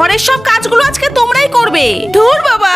ঘরের সব কাজগুলো আজকে তোমরাই করবে। ধুর বাবা।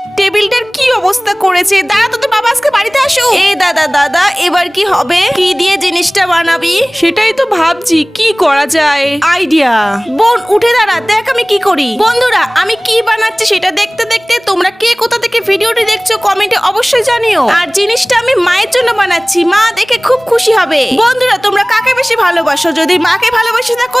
টেবিলটার কি অবস্থা করেছে? দাঁড়া তো বাবা আজকে বাড়িতে আসো। এ দাদা দাদা এবার কি হবে? কি দিয়ে জিনিসটা বানাবি? সেটাই তো ভাবছি কি করা যায়? আইডিয়া। বোন উঠে দাঁড়া দেখ আমি কি করি। বন্ধুরা আমি কি বানাচ্ছি সেটা দেখতে দেখতে তোমরা কে কোথা থেকে ভিডিওটি দেখছ কমেন্টে অবশ্যই জানিও। আর জিনিসটা আমি মায়ের জন্য বানাচ্ছি মা দেখে খুব খুশি হবে। বন্ধুরা তোমরা কাকে বেশি ভালোবাসো? যদি মাকে ভালোবেসে থাকো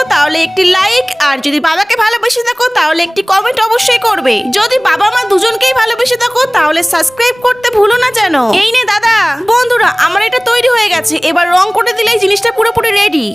তাহলে একটি লাইক আর যদি বাবাকে ভালোবেসে থাকো তাহলে একটি কমেন্ট অবশ্যই করবে। যদি বাবা মা দুজনকেই ভালোবেসে থাকো তাহলে সাবস্ক্রাইব করতে ভুলো না যেন। এই নে দাদা। বন্ধুরা আমার এটা তৈরি হয়ে গেছে। এবার রং করে দিলেই জিনিসটা পুরোপুরি রেডি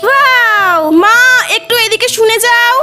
মা একটু এদিকে শুনে যাও।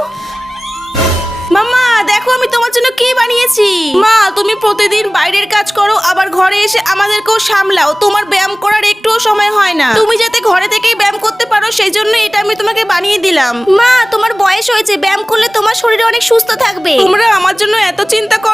মাম্মা দেখো আমি তোমার জন্য কি বানিয়েছি। মা তুমি প্রতিদিন বাইরের কাজ করো আবার ঘরে এসে আমাদেরকেও সামলাও। তোমার ব্যায়াম করার একটুও সময় হয় না। তুমি যাতে ঘরে থেকেই ব্যায়াম করতে পারো সেই জন্য এটা আমি তোমাকে বানিয়ে দিলাম। মা তোমার বয়স হয়েছে। ব্যায়াম করলে তোমার শরীরে অনেক সুস্থ থাকবে। তোমরা আমার জন্য এত চিন্তা করো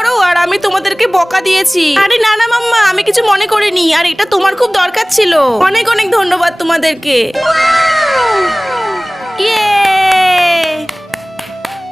আমি তোমাদেরকে বকা দিয়েছি। আরে না না মাম্মা, আমি কিছু মনে করিনি। আর এটা তোমার খুব দরকার ছিল। অনেক অনেক ধন্যবাদ তোমাদেরকে।